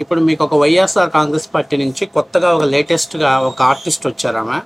ఇప్పుడు మీకు ఒక వైఎస్ఆర్ కాంగ్రెస్ పార్టీ నుంచి కొత్తగా ఒక లేటెస్ట్గా ఒక ఆర్టిస్ట్ వచ్చారు ఆమె.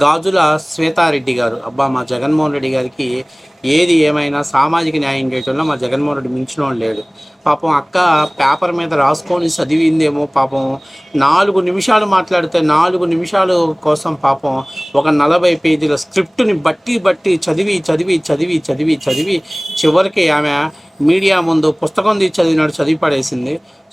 గాజుల శ్వేతారెడ్డి గారు. అబ్బా మా జగన్మోహన్ రెడ్డి గారికి ఏది ఏమైనా సామాజిక న్యాయం చేయటంలో మా జగన్మోహన్ రెడ్డి మించిన లేడు. పాపం అక్క పేపర్ మీద రాసుకొని చదివిందేమో పాపం. నాలుగు నిమిషాలు మాట్లాడితే నాలుగు నిమిషాలు కోసం పాపం ఒక నలభై పేజీల స్క్రిప్ట్ని బట్టి బట్టి చదివి చదివి చదివి చదివి చదివి చివరికి ఆమె మీడియా ముందు పుస్తకం తీసి చదివినాడు చదివి పడేసింది.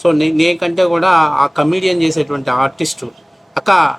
సో నే నేకంటే కూడా ఆ కమీడియన్ చేసేటువంటి ఆర్టిస్టు. అక్క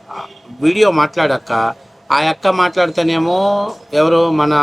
వీడియో మాట్లాడక్క. ఆ అక్క మాట్లాడితేనేమో ఎవరు మన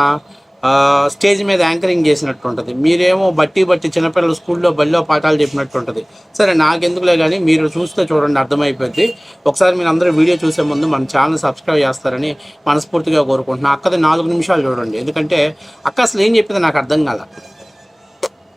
స్టేజ్ మీద యాంకరింగ్ చేసినట్టు ఉంటుంది మీరేమో బట్టి బట్టి చిన్నపిల్లలు స్కూల్లో బళ్ళో పాఠాలు చెప్పినట్టు ఉంటుంది సరే నాకెందుకులే కానీ మీరు చూస్తే చూడండి అర్థమైపోద్ది. ఒకసారి మీరు అందరూ వీడియో చూసే ముందు మన ఛానల్ సబ్స్క్రైబ్ చేస్తారని మనస్ఫూర్తిగా కోరుకుంటున్నాను అక్కది నాలుగు నిమిషాలు చూడండి. ఎందుకంటే అక్క అసలు ఏం చెప్పింది నాకు అర్థం కాల.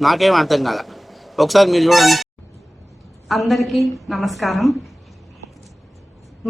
నాకేం అర్థం కాల. ఒకసారి మీరు చూడండి. అందరికీ నమస్కారం.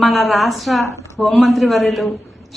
మన రాష్ట్ర హోంమంత్రి వర్యులు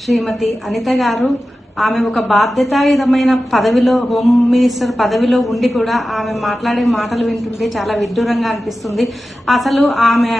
శ్రీమతి అనిత గారు ఆమె ఒక బాధ్యతాయుతమైన పదవిలో హోమ్ మినిస్టర్ పదవిలో ఉండి కూడా ఆమె మాట్లాడే మాటలు వింటుంటే చాలా విడ్డూరంగా అనిపిస్తుంది. అసలు ఆమె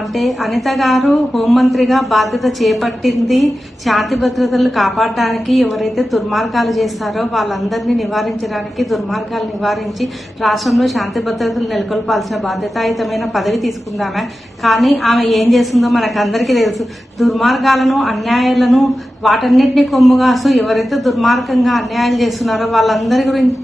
అంటే అనిత గారు హోంమంత్రిగా బాధ్యత చేపట్టింది. శాంతి భద్రతలు కాపాడడానికి ఎవరైతే దుర్మార్గాలు చేస్తారో వాళ్ళందరినీ నివారించడానికి దుర్మార్గాలు నివారించి రాష్ట్రంలో శాంతి భద్రతలు నెలకొల్పాల్సిన బాధ్యతాయుతమైన పదవి తీసుకుందామే. కానీ ఆమె ఏం చేస్తుందో మనకు అందరికీ తెలుసు. దుర్మార్గాలను అన్యాయాలను వాటన్నిటిని కొమ్ముగాసు ఎవరైతే దుర్మార్గంగా అన్యాయాలు చేస్తున్నారో వాళ్ళందరి గురించి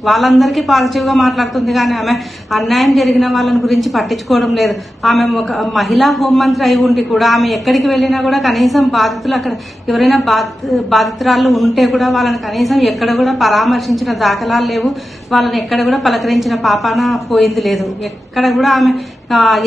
వాళ్ళందరికీ పాజిటివ్గా మాట్లాడుతుంది కానీ ఆమె అన్యాయం జరిగిన వాళ్ళని గురించి పట్టించుకోవడం లేదు. ఆమె ఒక మహిళా హోంమంత్రి అయి ఉండి కూడా ఆమె ఎక్కడికి వెళ్ళినా కూడా కనీసం బాధితులు అక్కడ ఎవరైనా బాధితురాళ్ళు ఉంటే కూడా వాళ్ళని కనీసం ఎక్కడ కూడా పరామర్శించిన దాఖలాలు లేవు. వాళ్ళని ఎక్కడ కూడా పలకరించిన పాపాన పోయింది లేదు. ఎక్కడ కూడా ఆమె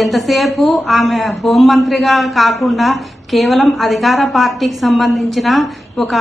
ఎంతసేపు ఆమె హోంమంత్రిగా కాకుండా కేవలం అధికార పార్టీకి సంబంధించిన ఒక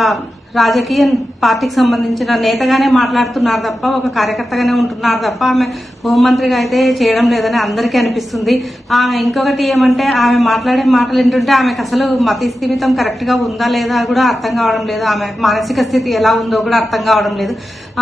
రాజకీయ పార్టీకి సంబంధించిన నేతగానే మాట్లాడుతున్నారు తప్ప ఒక కార్యకర్తగానే ఉంటున్నారు తప్ప ఆమె హోంమంత్రిగా అయితే చేయడం లేదని అందరికీ అనిపిస్తుంది. ఆమె ఇంకొకటి ఏమంటే ఆమె మాట్లాడే మాటలు ఏంటంటే ఆమెకు అసలు మతి స్థిమితం కరెక్ట్గా ఉందా లేదా కూడా అర్థం కావడం లేదు. ఆమె మానసిక స్థితి ఎలా ఉందో కూడా అర్థం కావడం లేదు.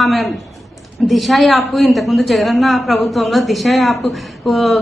ఆమె దిశ యాప్ ఇంతకుముందు జగనన్న ప్రభుత్వంలో దిశ యాప్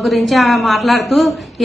గురించి ఆమె మాట్లాడుతూ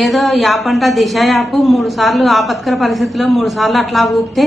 ఏదో యాప్ అంట దిశ యాప్ మూడు సార్లు ఆపత్కర పరిస్థితిలో మూడు సార్లు అట్లా ఊపితే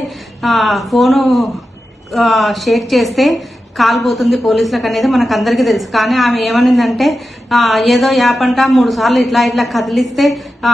ఫోను షేక్ చేస్తే కాల్ పోతుంది పోలీసులకు అనేది మనకు అందరికీ తెలుసు. కానీ ఆమె ఏమనిందంటే ఏదో యాప్ అంట మూడు సార్లు ఇట్లా ఇట్లా కదిలిస్తే ఆ,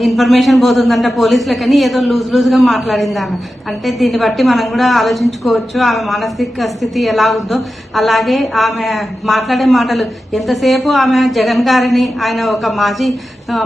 ఇన్ఫర్మేషన్ పోతుందంట పోలీసులకని ఏదో లూజ్ లూజ్గా మాట్లాడింది ఆమె. అంటే దీన్ని బట్టి మనం కూడా ఆలోచించుకోవచ్చు ఆమె మానసిక స్థితి ఎలా ఉందో. అలాగే ఆమె మాట్లాడే మాటలు ఎంతసేపు ఆమె జగన్ గారిని ఆయన ఒక మాజీ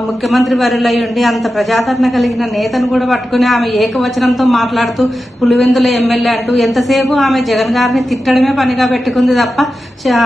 ముఖ్యమంత్రి వర్యులై ఉండి అంత ప్రజాదరణ కలిగిన నేతను కూడా పట్టుకుని ఆమె ఏకవచనంతో మాట్లాడుతూ పులివెందుల ఎమ్మెల్యే అంటూ ఎంతసేపు ఆమె జగన్ గారిని తిట్టడమే పనిగా పెట్టుకుంది తప్ప చ-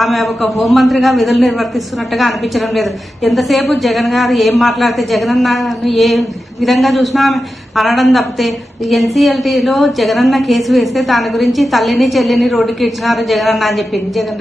ఆమె ఒక హోంమంత్రిగా విధులు ప్రవర్తిస్తున్నట్టుగా అనిపించడం లేదు. ఎంతసేపు జగన్ గారు ఏం మాట్లాడితే జగన్ ఏ విధంగా చూసినా అనడం తప్పితే ఎన్సీఎల్టీలో జగనన్న కేసు వేస్తే దాని గురించి తల్లిని చెల్లిని రోడ్డుకి ఇచ్చినారు జగనన్న అని చెప్పింది. జగన్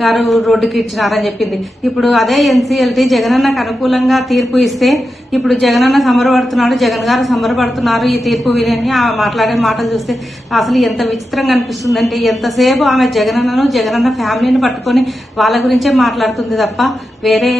గారు రోడ్డుకి ఇచ్చినారని చెప్పింది. ఇప్పుడు అదే ఎన్సీఎల్టీ జగనన్నకు అనుకూలంగా తీర్పు ఇస్తే ఇప్పుడు జగనన్న సమరపడుతున్నాడు జగన్ గారు సమరపడుతున్నారు ఈ తీర్పు వినని ఆమె మాట్లాడే మాటలు చూస్తే అసలు ఎంత విచిత్రంగా అనిపిస్తుందంటే ఎంతసేపు ఆమె జగనన్నను జగనన్న ఫ్యామిలీని పట్టుకొని వాళ్ళ గురించే మాట్లాడుతుంది తప్ప వేరే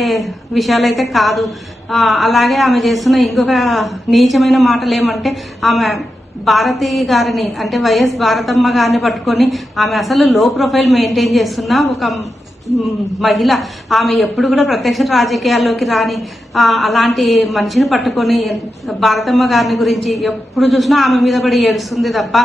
విషయాలైతే కాదు. అలాగే ఆమె చేస్తున్న ఇంకొక నీచమైన మాటలు ఏమంటే ఆమె భారతి గారిని అంటే వైఎస్ భారతమ్మ గారిని పట్టుకొని ఆమె అసలు లో ప్రొఫైల్ మెయింటైన్ చేస్తున్న ఒక మహిళ. ఆమె ఎప్పుడు కూడా ప్రత్యక్ష రాజకీయాల్లోకి రాని అలాంటి మనిషిని పట్టుకొని భారతమ్మ గారిని గురించి ఎప్పుడు చూసినా ఆమె మీద పడి ఏడుస్తుంది తప్ప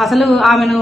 అసలు ఆమెను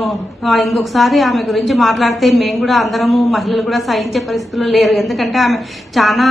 ఇంకొకసారి ఆమె గురించి మాట్లాడితే మేము కూడా అందరము మహిళలు కూడా సహించే పరిస్థితుల్లో లేరు. ఎందుకంటే ఆమె చాలా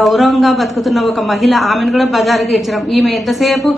గౌరవంగా బతుకుతున్న ఒక మహిళ. ఆమెను కూడా బజారుకి ఇచ్చడం ఈమె ఎంతసేపు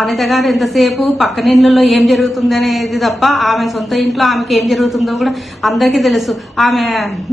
అనిత గారు ఎంతసేపు పక్కన ఇళ్ళలో ఏం జరుగుతుంది అనేది తప్ప ఆమె సొంత ఇంట్లో ఆమెకి ఏం జరుగుతుందో కూడా అందరికీ తెలుసు. ఆమె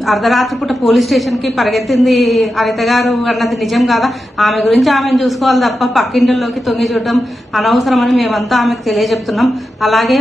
అర్ధరాత్రి పూట పోలీస్ స్టేషన్కి పరిగెత్తింది అనిత గారు అన్నది నిజం కాదా? ఆమె గురించి ఆమెను చూసుకోవాలి తప్ప పక్కింటిలోకి తొంగి చూడడం అనవసరమని మేమంతా ఆమెకు తెలియజెప్తున్నాం. అలాగే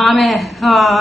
ఆమె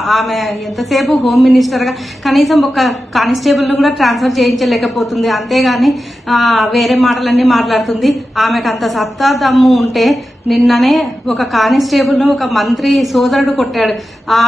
ఆమె ఎంతసేపు హోమ్ మినిస్టర్గా కనీసం ఒక కానిస్టేబుల్ను కూడా ట్రాన్స్ఫర్ చేయించలేకపోతుంది. అంతేగాని ఆ, వేరే మాటలన్నీ మాట్లాడుతుంది. ఆమెకు అంత సత్తా దమ్ము ఉంటే నిన్ననే ఒక కానిస్టేబుల్ను ఒక మంత్రి సోదరుడు కొట్టాడు. ఆ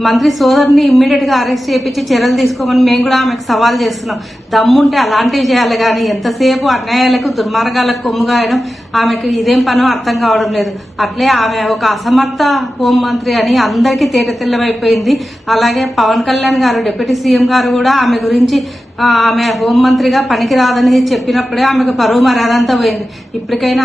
మంత్రి సోదరుని ఇమ్మీడియట్గా అరెస్ట్ చేయించి చర్యలు తీసుకోమని మేము కూడా ఆమెకు సవాల్ చేస్తున్నాం. దమ్ముంటే అలాంటివి చేయాలి కానీ ఎంతసేపు అన్యాయాలకు దుర్మార్గాలకు కొమ్ముగాయడం ఆమెకు ఇదేం పనో అర్థం కావడం లేదు. అట్లే ఆమె ఒక అసమర్థ హోం మంత్రి అని అందరికీ తేటతెల్లమైపోయింది అలాగే పవన్ కళ్యాణ్ గారు డిప్యూటీ సీఎం గారు కూడా ఆమె గురించి ఆమె హోం మంత్రిగా పనికిరాదని చెప్పినప్పుడే ఆమెకు పరువు మర్యాద అంతా పోయింది. ఇప్పటికైనా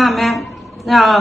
ఆమె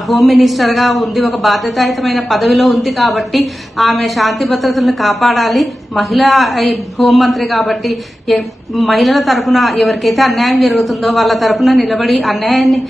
హోమ్ మినిస్టర్గా ఉంది ఒక బాధ్యతాయుతమైన పదవిలో ఉంది కాబట్టి ఆమె శాంతి భద్రతలను కాపాడాలి. మహిళా ఈ హోంమంత్రి కాబట్టి మహిళల తరపున ఎవరికైతే అన్యాయం జరుగుతుందో వాళ్ళ తరపున నిలబడి అన్యాయాన్ని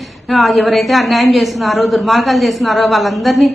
ఎవరైతే అన్యాయం చేస్తున్నారో దుర్మార్గాలు చేస్తున్నారో వాళ్ళందరినీ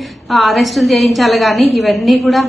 అరెస్టులు చేయించాలి కానీ ఇవన్నీ కూడా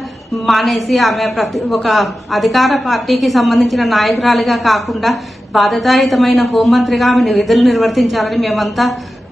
మానేసి ఆమె ప్రతి ఒక అధికార పార్టీకి సంబంధించిన నాయకురాలిగా కాకుండా బాధ్యతాయుతమైన హోంమంత్రిగా ఆమె విధులు నిర్వర్తించాలని మేమంతా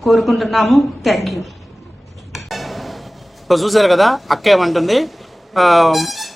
కోరుకుంటున్నాము. థ్యాంక్ యూ చూసారు కదా అక్క ఏమంటుంది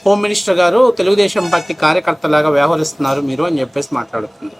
హోమ్ మినిస్టర్ గారు తెలుగుదేశం పార్టీ కార్యకర్తలాగా వ్యవహరిస్తున్నారు మీరు అని చెప్పేసి మాట్లాడుతుంది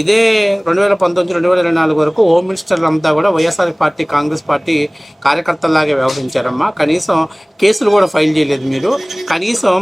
ఇదే రెండు వేల పంతొమ్మిది రెండు వేల ఇరవై నాలుగు వరకు హోమ్ మినిస్టర్లు అంతా కూడా వైఎస్ఆర్ పార్టీ కాంగ్రెస్ పార్టీ కార్యకర్తలాగే వ్యవహరించారమ్మా. కనీసం కేసులు కూడా ఫైల్ చేయలేదు మీరు. కనీసం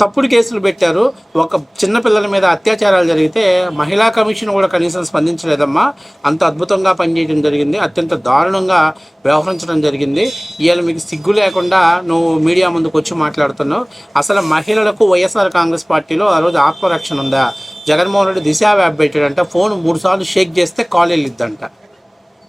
తప్పుడు కేసులు పెట్టారు. ఒక చిన్న పిల్లల మీద అత్యాచారాలు జరిగితే మహిళా కమిషన్ కూడా కనీసం స్పందించలేదమ్మా. అంత అద్భుతంగా పనిచేయడం జరిగింది. అత్యంత దారుణంగా వ్యవహరించడం జరిగింది. ఇవాళ మీకు సిగ్గు లేకుండా నువ్వు మీడియా ముందుకు వచ్చి మాట్లాడుతున్నావు. అసలు మహిళలకు వైఎస్ఆర్ కాంగ్రెస్ పార్టీలో ఆ రోజు ఆత్మరక్షణ ఉందా? జగన్మోహన్ రెడ్డి దిశా వ్యాప్ పెట్టాడంట. ఫోన్ మూడు సార్లు షేక్ చేస్తే కాల్ వెళ్ళిద్దంట.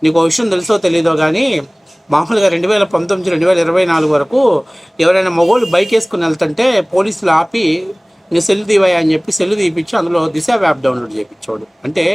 నీకు ఒక విషయం తెలుసో తెలీదో కానీ మామూలుగా రెండు వేల పంతొమ్మిది రెండు వేల ఇరవై నాలుగు వరకు ఎవరైనా మగోళ్ళు బైక్ వేసుకుని వెళ్తుంటే పోలీసులు ఆపి నేను సెల్ తీవయ్యా అని చెప్పి సెల్ తీపిచ్చి అందులో దిశ యాప్ డౌన్లోడ్ చేయించాడు అంటే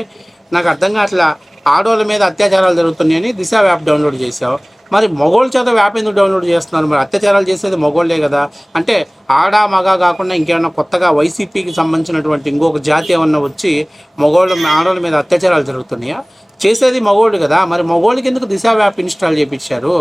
నాకు అర్థం కావట్లా ఆడవాళ్ళ మీద అత్యాచారాలు జరుగుతున్నాయని దిశ యాప్ డౌన్లోడ్ చేసావు మరి మగోళ్ళ చేత యాప్ ఎందుకు డౌన్లోడ్ చేస్తున్నారు? మరి అత్యాచారాలు చేసేది మగోళ్ళే కదా. అంటే ఆడ మగ కాకుండా ఇంకేమైనా కొత్తగా వైసీపీకి సంబంధించినటువంటి ఇంకొక జాతి ఏమన్నా వచ్చి మగోళ్ళ ఆడవాళ్ళ మీద అత్యాచారాలు జరుగుతున్నాయా? చేసేది మగోళ్ళు కదా. మరి మగోళ్ళకి ఎందుకు దిశ యాప్ ఇన్స్టాల్ చేయించారు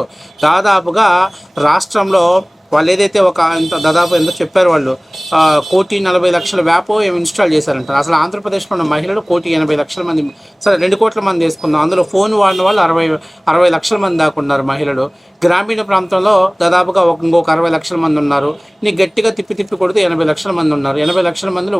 దాదాపుగా రాష్ట్రంలో వాళ్ళు ఏదైతే ఒక ఇంత దాదాపు ఎంత చెప్పారు వాళ్ళు కోటి నలభై లక్షల వ్యాపో ఏమి ఇన్స్టాల్ చేశారంట అసలు ఆంధ్రప్రదేశ్లో ఉన్న మహిళలు కోటి ఎనభై లక్షల మంది సరే రెండు కోట్ల మంది వేసుకుందాం. అందులో ఫోన్ వాడిన వాళ్ళు అరవై అరవై లక్షల మంది దాకా ఉన్నారు మహిళలు. గ్రామీణ ప్రాంతంలో దాదాపుగా ఒక ఇంకొక అరవై లక్షల మంది ఉన్నారు. నీ గట్టిగా తిప్పి తిప్పి కొడితే ఎనభై లక్షల మంది ఉన్నారు. ఎనభై లక్షల మందిలో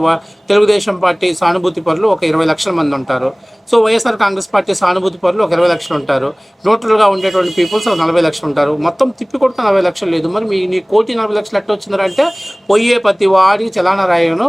తెలుగుదేశం పార్టీ సానుభూతి పరులు ఒక ఇరవై లక్షల మంది ఉంటారు. సో వైఎస్ఆర్ కాంగ్రెస్ పార్టీ సానుభూతి పరులు ఒక ఇరవై లక్షలు ఉంటారు. న్యూట్రల్గా ఉండేటువంటి పీపుల్స్ ఒక నలభై లక్షలు ఉంటారు. మొత్తం తిప్పి కొడుతున్న నలభై లక్షలు లేదు. మరి మీ నీ కోటి నలభై లక్షలు ఎట్లా వచ్చిందంటే పోయే ప్రతి వాడి చలానా రాయను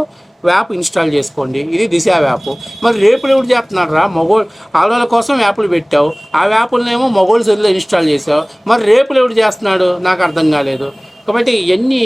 యాప్ ఇన్స్టాల్ చేసుకోండి. ఇది దిశ యాప్ మరి రేపులు ఎవడు చేస్తున్నాడు రా? మగోళ్ళు ఆడవాళ్ళ కోసం యాప్లు పెట్టావు. ఆ యాప్లనేమో మగోళ్ళు సెల్లో ఇన్స్టాల్ చేసావు. మరి రేపులు ఎవడు చేస్తున్నాడు? నాకు అర్థం కాలేదు. కాబట్టి ఇవన్నీ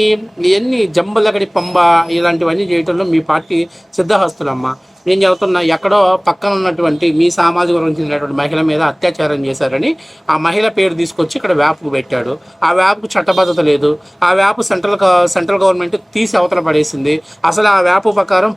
ఇవన్నీ జంబలగడి పంబ ఇలాంటివన్నీ చేయటంలో మీ పార్టీ సిద్ధహస్తులమ్మ. నేను చెబుతున్నా ఎక్కడో పక్కన ఉన్నటువంటి మీ సామాజిక వర్గం చెందినటువంటి మహిళ మీద అత్యాచారం చేశారని ఆ మహిళ పేరు తీసుకొచ్చి ఇక్కడ వ్యాప్కు పెట్టాడు. ఆ వ్యాప్కు చట్టబద్ధత లేదు. ఆ వ్యాప్ సెంట్రల్ సెంట్రల్ గవర్నమెంట్ తీసి అవతల పడేసింది. అసలు ఆ వ్యాప్ ప్రకారం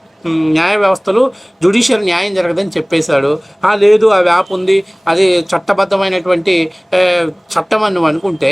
న్యాయ వ్యవస్థలు జుడిషియల్ న్యాయం జరగదని చెప్పేశాడు. ఆ లేదు ఆ వ్యాప్ ఉంది. అది చట్టబద్ధమైనటువంటి చట్టం అని అనుకుంటే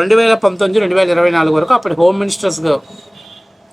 రెండు వేల పంతొమ్మిది రెండు వేల ఇరవై నాలుగు వరకు అప్పటి హోమ్ మినిస్టర్స్గా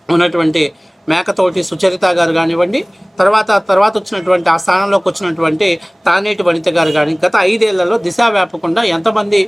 ఉన్నటువంటి మేకతోటి సుచరిత గారు కానివ్వండి తర్వాత తర్వాత వచ్చినటువంటి ఆ స్థానంలోకి వచ్చినటువంటి తానేటి వనిత గారు కానీ గత ఐదేళ్ళలో దిశ వ్యాపకుండా ఎంతమంది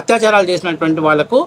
అత్యాచారాలు చేసినటువంటి వాళ్ళకు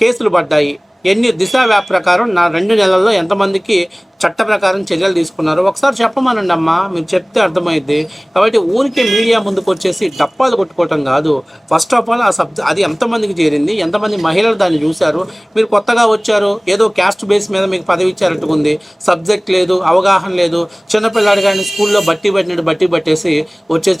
కేసులు పడ్డాయి. ఎన్ని దిశ వ్యాప్ ప్రకారం నా రెండు నెలల్లో ఎంతమందికి చట్ట ప్రకారం చర్యలు తీసుకున్నారు ఒకసారి చెప్పమనండి అమ్మా మీరు చెప్తే అర్థమైద్ది. కాబట్టి ఊరికే మీడియా ముందుకు వచ్చేసి డప్పాలు కొట్టుకోవటం కాదు. ఫస్ట్ ఆఫ్ ఆల్ ఆ సబ్ అది ఎంతమందికి చేరింది? ఎంతమంది మహిళలు దాన్ని చూశారు? మీరు కొత్తగా వచ్చారు ఏదో క్యాస్ట్ బేస్ మీద మీకు పదవి ఇచ్చారట్టుకుంది. సబ్జెక్ట్ లేదు అవగాహన లేదు. చిన్నపిల్లాడు కానీ స్కూల్లో బట్టి పట్టినట్టు బట్టి పట్టేసి వచ్చేసి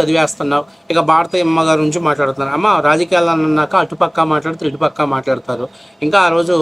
చదివేస్తున్నావు. ఇక భారత అమ్మగారి నుంచి మాట్లాడుతున్నారు. అమ్మ రాజకీయాలు అన్నాక అటుపక్క మాట్లాడుతూ ఇటుపక్క మాట్లాడతారు. ఇంకా ఆ రోజు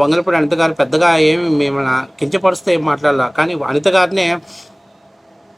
వంగలపూడి అనిత గారు పెద్దగా ఏమి మిమ్మల్ని కించపరుస్తే ఏం మాట్లాడాల. కానీ అనిత గారినే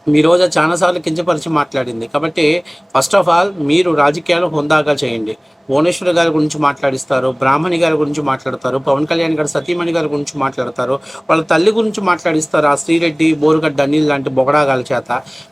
మీ రోజు చాలాసార్లు కించపరిచి మాట్లాడింది. కాబట్టి ఫస్ట్ ఆఫ్ ఆల్ మీరు రాజకీయాలు హుందాగా చేయండి. భువనేశ్వర్ గారి గురించి మాట్లాడిస్తారు బ్రాహ్మణి గారి గురించి మాట్లాడతారు పవన్ కళ్యాణ్ గారు సతీమణి గారి గురించి మాట్లాడతారు వాళ్ళ తల్లి గురించి మాట్లాడిస్తారు ఆ శ్రీరెడ్డి బోరుగడ్డ అనిల్ లాంటి బొగడాగాల చేత.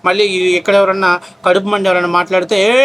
మళ్ళీ ఎక్కడ ఇక్కడ ఎవరన్నా కడుపు మండి ఎవరైనా మాట్లాడితే ఏ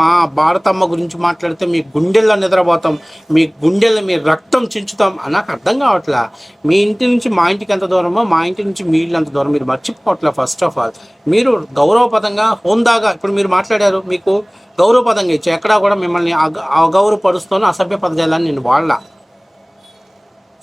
మా భారతమ్మ గురించి మాట్లాడితే మీ గుండెల్లో నిద్రపోతాం మీ గుండెల్లో మీ రక్తం చించుతాం అని నాకు అర్థం కావట్లా. మీ ఇంటి నుంచి మా ఇంటికి ఎంత దూరమో మా ఇంటి నుంచి మీ ఇల్లు ఎంత దూరం. మీరు మర్చిపోవట్లే ఫస్ట్ ఆఫ్ ఆల్ మీరు గౌరవపదంగా హోందాగా ఇప్పుడు మీరు మాట్లాడారు మీకు గౌరవపదంగా ఇచ్చా ఎక్కడా కూడా మిమ్మల్ని అగ- అగౌరవపరుస్తూనో అసభ్య పదజాలాన్ని నేను వాడలా.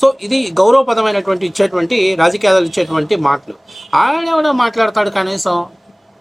సో ఇది గౌరవపదమైనటువంటి ఇచ్చేటువంటి రాజకీయాలు ఇచ్చేటువంటి మాటలు. ఆడెవడో మాట్లాడతాడు కనీసం?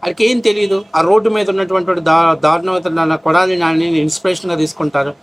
వాడికి ఏం తెలియదు ఆ రోడ్డు మీద ఉన్నటువంటి దా దారుణమైన కొడాలి నాని ఇన్స్పిరేషన్గా తీసుకుంటారు.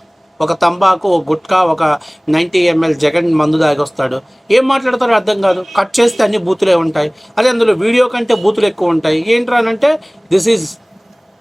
ఒక తంబాకు ఒక గుట్కా ఒక నైంటీ ఎంఎల్ జగన్ మందు దాగొస్తాడు ఏం మాట్లాడతారో అర్థం కాదు. కట్ చేస్తే అన్ని బూతులే ఉంటాయి. అదే అందులో వీడియో కంటే బూతులు ఎక్కువ ఉంటాయి. ఏంటి అంటే దిస్ ఈజ్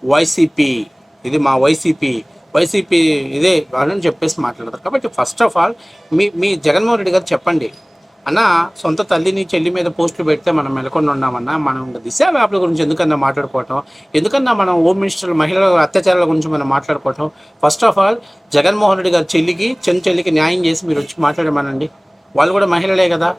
వైసీపీ ఇది మా వైసీపీ వైసీపీ ఇదే అని చెప్పేసి మాట్లాడతారు. కాబట్టి ఫస్ట్ ఆఫ్ ఆల్ మీ మీ జగన్మోహన్ రెడ్డి గారు చెప్పండి. అన్న సొంత తల్లిని చెల్లి మీద పోస్టులు పెడితే మనం మెలకొని ఉన్నామన్నా మనం దిశ వ్యాప్ల గురించి ఎందుకన్నా మాట్లాడుకోవటం? ఎందుకన్నా మనం హోమ్ మినిస్టర్ మహిళల అత్యాచారాల గురించి మనం మాట్లాడుకోవటం? First of all Jaganmohan Reddy గారి చెల్లికి చిన్న చెల్లికి న్యాయం చేసి మీరు వచ్చి మాట్లాడమనండి. వాళ్ళు కూడా మహిళలే కదా.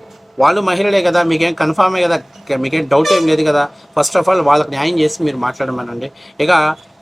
వాళ్ళు మహిళలే కదా మీకేం కన్ఫామే కదా మీకేం డౌట్ ఏం లేదు కదా. ఫస్ట్ ఆఫ్ ఆల్ వాళ్ళకి న్యాయం చేసి మీరు మాట్లాడమనండి. ఇక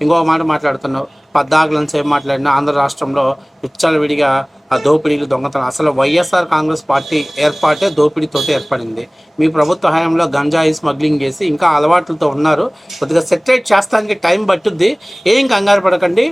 ఇంకో మాట మాట్లాడుతున్నావు. పద్దాకులను సేపు మాట్లాడినా ఆంధ్ర రాష్ట్రంలో విచ్చలవిడిగా ఆ దోపిడీలు దొంగతనం. అసలు వైఎస్ఆర్ కాంగ్రెస్ పార్టీ ఏర్పాటే దోపిడీతో ఏర్పడింది. మీ ప్రభుత్వ హయాంలో గంజాయి స్మగ్లింగ్ చేసి ఇంకా అలవాట్లతో ఉన్నారు. కొద్దిగా సెటరేట్ చేస్తానికి టైం పట్టుద్ది. ఏం కంగారు పడకండి.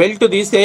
బెల్ట్ తీసే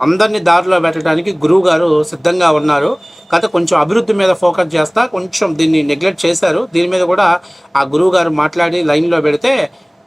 అందరినీ దారిలో పెట్టడానికి గురువు గారు సిద్ధంగా ఉన్నారు. కథ కొంచెం అభివృద్ధి మీద ఫోకస్ చేస్తా కొంచెం దీన్ని నెగ్లెక్ట్ చేశారు. దీని మీద కూడా ఆ గురువు గారు మాట్లాడి లైన్లో పెడితే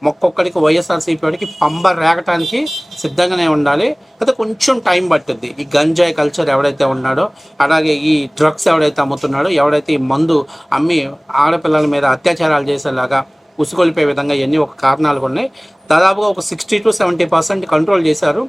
మొక్కొక్కడికి వైఎస్ఆర్సీపీ వాడికి పంబ రేగటానికి సిద్ధంగానే ఉండాలి. అయితే కొంచెం టైం పట్టుద్ది. ఈ గంజాయి కల్చర్ ఎవడైతే ఉన్నాడో అలాగే ఈ డ్రగ్స్ ఎవడైతే అమ్ముతున్నాడో ఎవడైతే ఈ మందు అమ్మి ఆడపిల్లల మీద అత్యాచారాలు చేసేలాగా ఉసుకొలిపే విధంగా ఇవన్నీ ఒక కారణాలు ఉన్నాయి. దాదాపుగా ఒక sixty to seventy percent control చేశారు.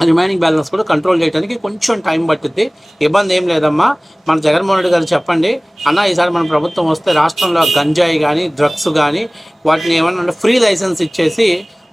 రిమైనింగ్ బ్యాలెన్స్ కూడా కంట్రోల్ చేయడానికి కొంచెం టైం పట్టుద్ది. ఇబ్బంది ఏం లేదమ్మా. మన జగన్మోహన్ రెడ్డి గారు చెప్పండి అన్న ఈసారి మన ప్రభుత్వం వస్తే రాష్ట్రంలో గంజాయి కానీ డ్రగ్స్ కానీ వాటిని ఏమన్నా ఫ్రీ లైసెన్స్ ఇచ్చేసి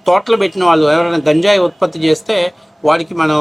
తోటలు పెట్టిన వాళ్ళు ఎవరైనా గంజాయి ఉత్పత్తి చేస్తే వాడికి మనం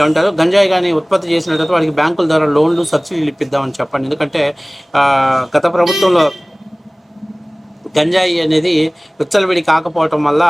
ఏమంటారు? గంజాయి కానీ ఉత్పత్తి చేసిన తర్వాత వాడికి బ్యాంకుల ద్వారా లోన్లు సబ్సిడీలు ఇప్పిద్దామని చెప్పండి. ఎందుకంటే గత ప్రభుత్వంలో గంజాయి అనేది విచ్చలవిడి కాకపోవటం వల్ల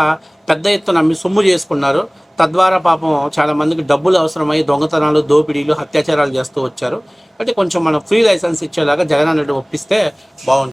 పెద్ద ఎత్తున అమ్మి సొమ్ము చేసుకున్నారు. తద్వారా పాపం చాలా మందికి డబ్బులు అవసరమై దొంగతనాలు దోపిడీలు అత్యాచారాలు చేస్తూ వచ్చారు. అంటే కొంచెం మనం ఫ్రీ లైసెన్స్ ఇచ్చేలాగా జగన్ రెడ్డి ఒప్పిస్తే బాగుంటుంది.